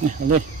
嗯，好嘞。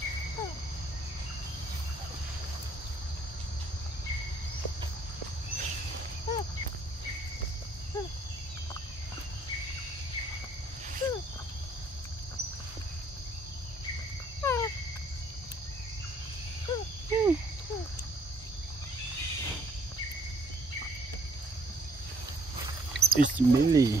It's Millie.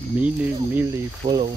Millie, Millie, follow.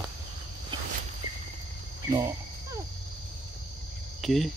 No. Okay.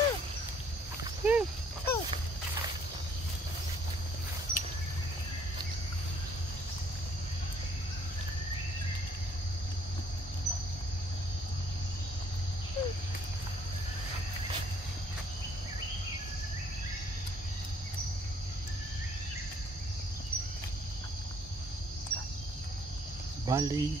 Baly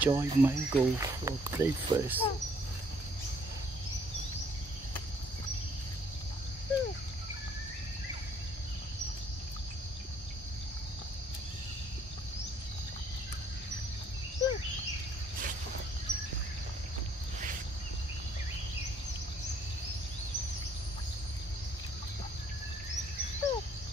Joy mango for breakfast.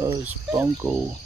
Oh, it's bongo.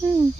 Hmm.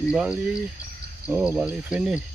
Bali. Oh, Bali finish.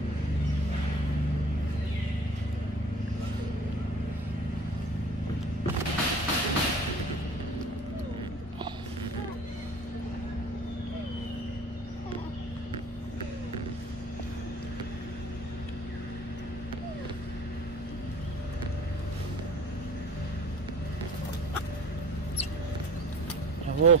favor.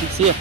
Descer.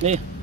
Vem.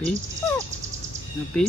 Ah, Napi?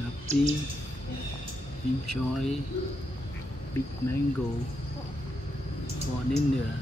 Napi enjoy. Big mango. For dinner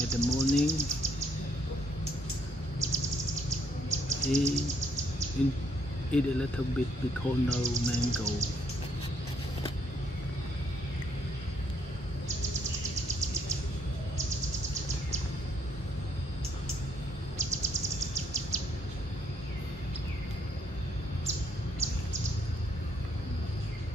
at the morning. He eat a little bit because no mango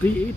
D8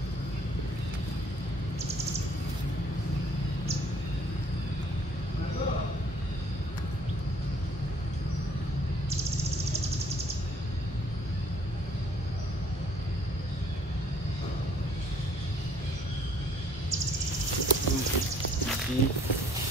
G,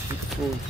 G4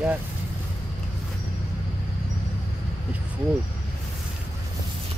Oh my full.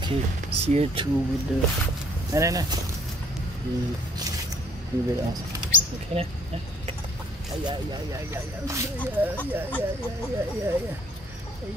Okay, see too with the. No, no, no. You, you with us. Okay, no? Yeah, yeah, yeah, yeah, yeah, yeah, yeah, yeah, yeah, yeah,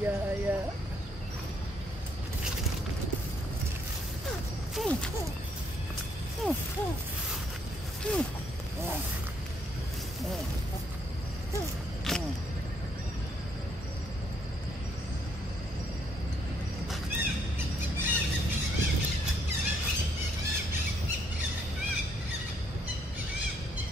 yeah, yeah, yeah,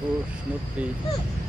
força no peito.